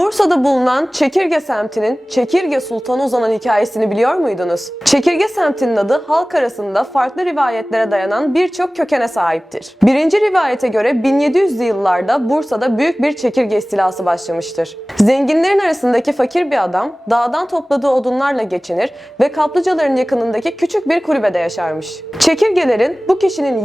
Bursa'da bulunan Çekirge semtinin Çekirge Sultanı uzanan hikayesini biliyor muydunuz? Çekirge semtinin adı halk arasında farklı rivayetlere dayanan birçok kökene sahiptir. Birinci rivayete göre 1700'lü yıllarda Bursa'da büyük bir çekirge istilası başlamıştır. Zenginlerin arasındaki fakir bir adam dağdan topladığı odunlarla geçinir ve kaplıcaların yakınındaki küçük bir kulübede yaşarmış. Çekirgelerin bu kişinin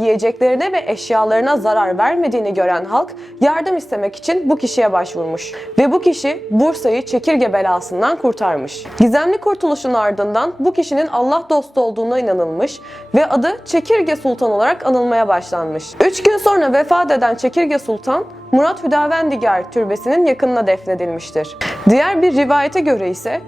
yiyeceklerine ve eşyalarına zarar vermediğini gören halk yardım istemek için bu kişiye başvurmuş. Ve bu kişi Bursa'yı çekirge belasından kurtarmış. Gizemli kurtuluşun ardından bu kişinin Allah dostu olduğuna inanılmış ve adı Çekirge Sultan olarak anılmaya başlanmış. Üç gün sonra vefat eden Çekirge Sultan Murat Hüdavendigar türbesinin yakınına defnedilmiştir. Diğer bir rivayete göre ise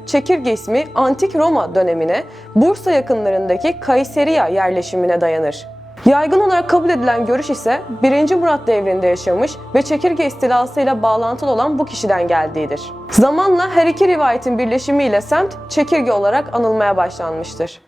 Çekirge ismi Antik Roma dönemine Bursa yakınlarındaki Kayseriya yerleşimine dayanır. Yaygın olarak kabul edilen görüş ise 1. Murat devrinde yaşamış ve çekirge istilasıyla bağlantılı olan bu kişiden geldiğidir. Zamanla her iki rivayetin birleşimiyle semt çekirge olarak anılmaya başlanmıştır.